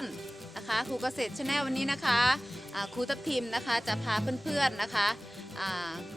อนๆนะคะครูเกษตรชาแนลวันนี้นะคะครูทัพทิมนะคะจะพาเพื่อนๆนะคะ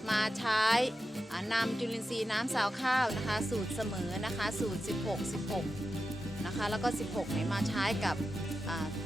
มาใช้นำจุลินทรีย์น้ำสาวข้าวนะคะ สูตรเสมอนะคะสูตร 16 16นะคะแล้วก็ 16เนี่ยมาใช้กับ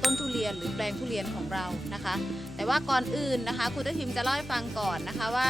ต้นทุเรียนหรือแปลงทุเรียนของเรานะคะ แต่ว่าก่อนอื่นนะคะครูทัพทิมจะเล่าให้ฟังก่อนนะคะว่า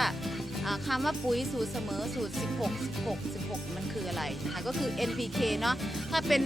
คำว่าปุ๋ยสูตรเสมอสูตร 16 16 16 มันคืออะไรนะคะก็คือ NPK เนาะถ้าเป็น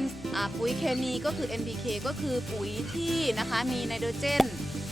ปุ๋ยเคมีก็คือ NPK ก็คือปุ๋ยที่นะคะมีไนโตรเจน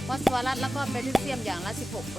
ฟอสฟอรัสแล้วก็แมกนีเซียมอย่างละ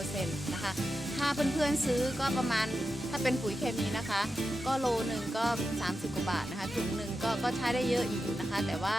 16%นะคะถ้าเพื่อนๆซื้อก็ประมาณถ้าเป็นปุ๋ยเคมีนะคะ ก็โลหนึ่งก็ 30 กว่าบาทนะคะถุงหนึ่งก็ก็ใช้ได้เยอะอยู่นะคะ แต่ว่า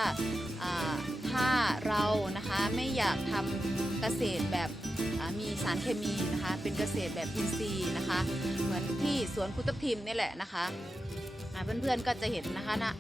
อ่าถ้าเรานะคะไม่อยากทำ เกษตรแบบมีสารเคมีนะคะ เป็นเกษตรแบบอินทรีย์นะคะ เหมือนที่สวนคุตพิมพ์นี่แหละนะคะเพื่อนๆก็จะเห็นนะคะนะ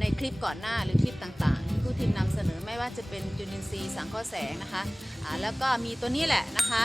ในคลิปก่อนหน้าหรือคลิปต่างๆ ที่ครูทิมนำเสนอไม่ว่าจะเป็นจุลินทรีย์สังเคราะห์แสงนะคะแล้วก็มีตัวนี้แหละนะคะ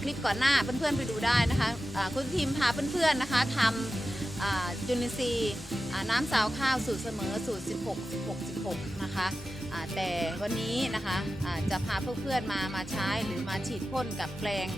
คลิปก่อนหน้าเพื่อนๆไปดูได้นะคะครูทิมพาเพื่อนๆนะคะทำอ่า จุลินทรีย์น้ำสาวข้าวสูตรเสมอสูตร 16 16 16 นะคะแต่วันนี้นะคะจะพาเพื่อนๆมามาใช้หรือมาฉีดพ่นกับแปลง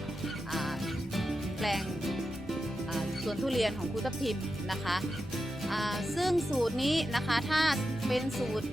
แปลงสวนทุเรียนของครูทับทิมนะคะซึ่งสูตรนี้นะคะถ้าเป็นสูตร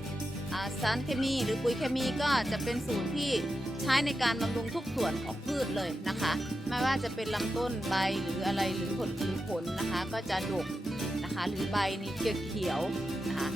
สารเคมีหรือปุ๋ยเคมีก็จะเป็นสูตรที่ใช้ในการบำรุงทุกส่วนของพืชเลยนะคะ ไม่ว่าจะเป็นลำต้นใบหรืออะไรหรือผลหรือผลนะคะ ก็จะดกนะคะหรือใบนี่เขียวๆนะคะ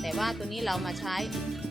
แต่ว่าตัวนี้เรามาใช้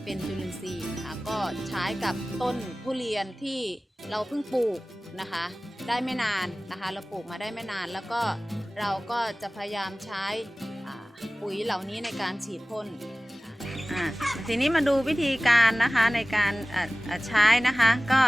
เป็นจุลินทรีย์นะคะก็ใช้กับต้นทุเรียนที่เราเพิ่งปลูกนะคะ ได้ไม่นานนะคะ เราปลูกมาได้ไม่นาน แล้วก็เราก็จะพยายามใช้ปุ๋ยเหล่านี้ในการฉีดพ่น ทีนี้มาดูวิธีการนะคะในการใช้นะคะ ก็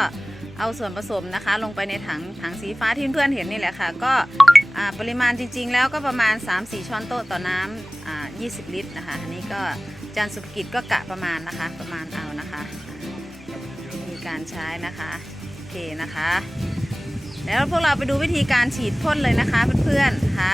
เอาส่วนผสมนะคะ ลงไปในถังถังสีฟ้าที่เพื่อนๆเห็นนี่แหละค่ะ ก็ปริมาณจริง ๆ แล้วก็ประมาณ 3-4 ช้อนโต๊ะต่อน้ำอ่า20 ลิตรนะคะอันนี้ก็จานสุภกิจก็กะประมาณนะคะประมาณเอานะคะมีการใช้นะคะโอเคนะคะ แล้วพวกเราไปดูวิธีการฉีดพ่นเลยนะคะเพื่อนๆนะคะ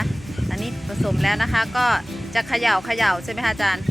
อันนี้ผสมแล้วนะคะก็จะเขย่าเขย่าใช่ไหมคะอาจารย์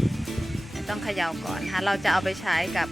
ต้องเขย่าก่อนนะคะเราจะเอาไปใช้กับ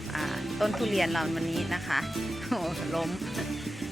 ต้นทุเรียนเราวันนี้นะคะโอ้ล้ม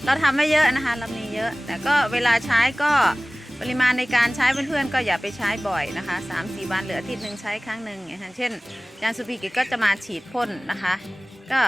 เราทำไม่เยอะนะคะเรามีเยอะ แต่ก็เวลาใช้ก็ปริมาณในการใช้เพื่อนๆก็อย่าไปใช้บ่อยนะคะ3 4วันเหลืออาทิตย์หนึ่งใช้ครั้งหนึ่งอย่างเช่นอาจารย์สุภกิก็จะมาฉีดพ่นนะคะ ก็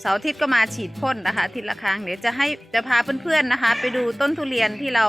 เสาร์อาทิตย์ก็มาฉีดพ่นนะคะอาทิตย์ละครั้งเดี๋ยวจะให้จะพาเพื่อนๆนะคะ ไปดูต้นทุเรียนที่เรา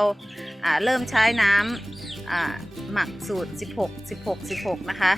เริ่มใช้น้ำอ่าหมักสูตร 16 16 16 นะคะ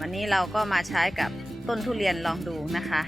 วันนี้เราก็มาใช้กับต้นทุเรียนลองดูนะคะ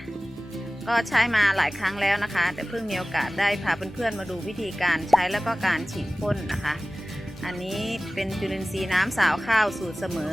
ก็ใช้มาหลายครั้งแล้วนะคะ แต่เพิ่งมีโอกาสได้พาเพื่อนๆมาดูวิธีการใช้แล้วก็การฉีดพ่นนะคะ อันนี้เป็นจุลินทรีย์น้ำสาวข้าวสูตรเสมอ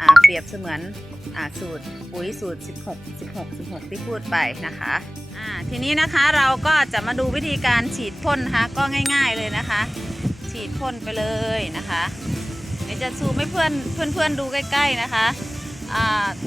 อเปรียบเสมือนอสูตรปุ๋ยสูตร 16 16 16 ที่พูดไปนะคะทีนี้นะคะเราก็จะมาดูวิธีการฉีดพ่นนะคะก็ง่าย ๆเลยนะคะ ฉีดพ่นไปเลยนะคะเดี๋ยวจะซูมให้เพื่อนเพื่อนๆดูใกล้ ๆนะคะ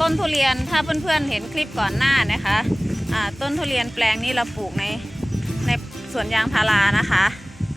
ต้นทุเรียนถ้าเพื่อนๆเห็นคลิปก่อนหน้านะคะต้นทุเรียนแปลงนี้เราปลูกในในสวนยางพารานะคะ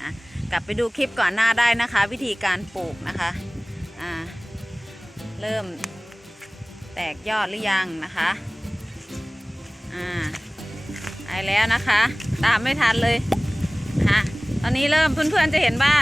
ะกลับไปดูคลิปก่อนหน้าได้นะคะ วิธีการปลูกนะคะเริ่มแตกยอดหรือยังนะคะอ่าไอแล้วนะคะ ตามไม่ทันเลยนะคะตอนนี้เริ่มเพื่อนๆจะเห็นว่า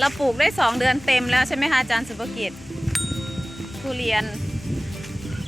เราปลูกได้ 2 เดือนเต็มแล้วใช่ไหมคะอาจารย์สุภกิจทุเรียน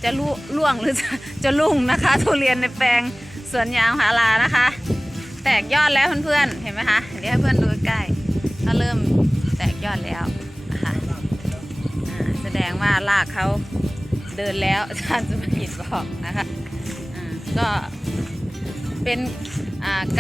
จะลุล่วงหรือจะจะลุ่งนะคะ ทุเรียนในแปลงสวนยางพารานะคะ แตกยอดแล้วเพื่อนๆเห็นไหมคะเดี๋ยวให้เพื่อนดูใกล้ๆก็เริ่มแตกยอดแล้วนะคะอ่าแสดงว่ารากเขาเดินแล้วอาจารย์สุภกิจบอกนะคะก็เป็น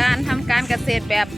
การทำการเกษตรแบบ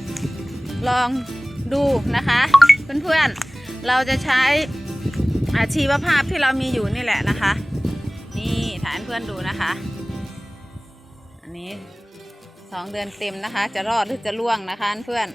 ลองดูนะคะ เพื่อนๆเราจะใช้อาชีวภาพที่เรามีอยู่นี่แหละนะคะ ฉายเพื่อนดูนะคะ อันนี้สองเดือนเต็มนะคะ จะรอดหรือจะล่วงนะคะเพื่อน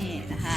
นี่นะคะ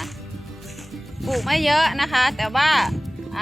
ปลูกไม่เยอะนะคะ แต่ว่า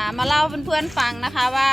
ามาเล่าเพื่อนๆฟังนะคะว่า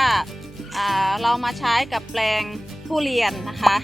าเรามาใช้กับแปลงทุเรียนนะคะ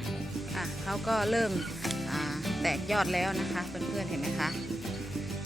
ะเขาก็เริ่ม แตกยอดแล้วนะคะเพื่อนๆเห็นไหมคะ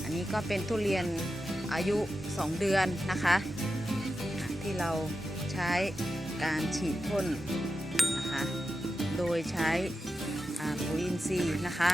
อันนี้ก็เป็นทุเรียนอายุ 2 เดือนนะคะ ที่เราใช้การฉีดพ่นนะคะ โดยใช้ปุ๋ยอินทรีย์นะคะ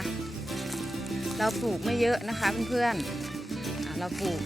เราปลูกไม่เยอะนะคะเพื่อนๆเราปลูก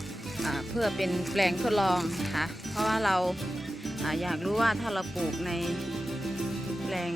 เพื่อเป็นแปลงทดลองนะคะเพราะว่าเราอยากรู้ว่าถ้าเราปลูกในแปลง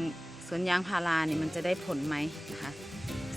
สวนยางพาราเนี่ยมันจะได้ผลไหม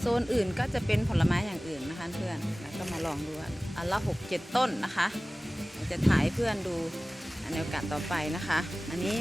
โซนอื่นก็จะเป็นผลไม้อย่างอื่นนะคะเพื่อนแล้วก็มาลองดูอันละหกเจ็ดต้นนะคะจะถ่ายเพื่อนดูในโอกาสต่อไปนะคะ อันนี้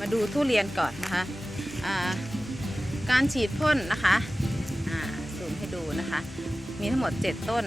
มาดูทุเรียนก่อนนะคะาการฉีดพ่นนะคะอ่าซูมให้ดูนะคะ มีทั้งหมด 7 ต้น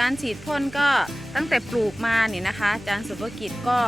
การฉีดพ่นก็ตั้งแต่ปลูกมาเนี่ยนะคะอาจารย์สุภกิจก็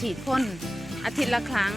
ฉีดพ่นอาทิตย์ละครั้ง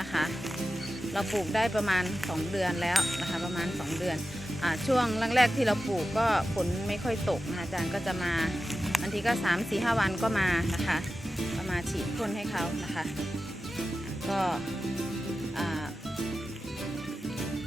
นะคะ เราปลูกได้ประมาณ 2 เดือนแล้วนะคะประมาณ 2 เดือนอช่วงแรกๆที่เราปลูกก็ฝนไม่ค่อยตกนะคะอาจารย์ก็จะมาบางทีก็ 3 4 5 วันก็มานะคะก็มาฉีดพ่นให้เขานะคะ ก็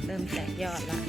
เริ่มแตกยอดละ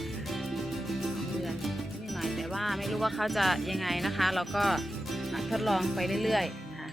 สองเดือนนิดหน่อยแต่ว่าไม่รู้ว่าเขาจะยังไงนะคะ เราก็ทดลองไปเรื่อยๆนะคะ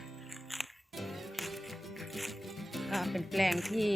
ก็เป็นแปลงที่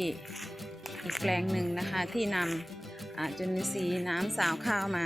อีกแปลงหนึ่งนะคะที่นำจุลินทรีย์น้ำสาวข้าวมา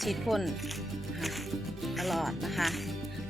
ฉีดพ่นตลอดนะคะ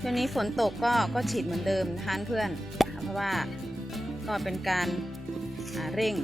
ช่วงนี้ฝนตกก็ก็ฉีดเหมือนเดิมนะคะเพื่อน เพราะว่าก็เป็นการาเร่ง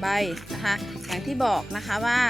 ใบนะคะอย่างที่บอกนะคะว่า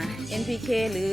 า NPK หรือ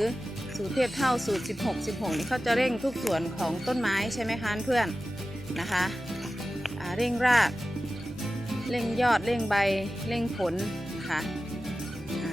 สูตรเทียบเท่าสูตร 16 16 นี่เขาจะเร่งทุกส่วนของต้นไม้ใช่ไหมคะเพื่อนนะคะเร่งราก เร่งยอดเร่งใบเร่งผลนะคะ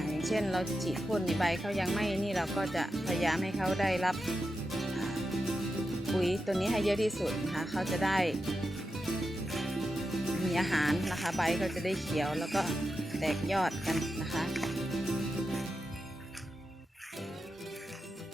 อย่างเช่นเราฉีดพ่นในใบเขายังไม่นี่เราก็จะพยายามให้เขาได้รับปุ๋ยตัวนี้ให้เยอะที่สุดนะคะเขาจะได้มีอาหารนะคะใบเขาจะได้เขียวแล้วก็แตกยอดกันนะคะ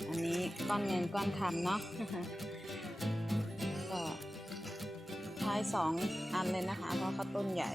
อันนี้ก้อนเงินก้อนคำเนาะ สองอันเลยนะคะ เพราะเขาต้นใหญ่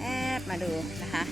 แอบมาดูนะคะ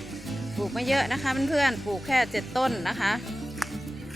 ปลูกไม่เยอะนะคะเพื่อนๆปลูกแค่เจ็ดต้นนะคะ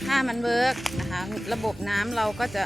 ถ้ามันเวิร์กนะคะ ระบบน้ำเราก็จะ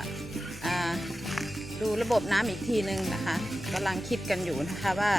ดูระบบน้ำอีกทีหนึ่งนะคะกำลังคิดกันอยู่นะคะว่า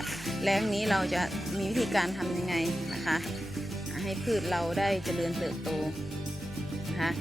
แล้งนี้เราจะมีวิธีการทำยังไงนะคะ ให้พืชเราได้เจริญเติบโตนะคะ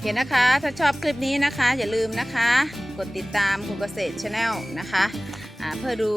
เคนะคะ ถ้าชอบคลิปนี้นะคะ อย่าลืมนะคะ กดติดตามครูเกษตรชาแนลนะคะเพื่อดู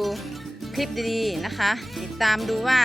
คลิปดีๆนะคะ ติดตามดูว่า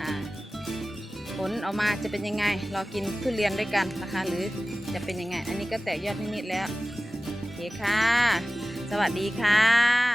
อ่าผลออกมาจะเป็นยังไงรอกินทุเรียนด้วยกันนะคะ หรือจะเป็นยังไง อันนี้ก็แตกยอดนิดๆแล้วโอเคค่ะ สวัสดีค่ะ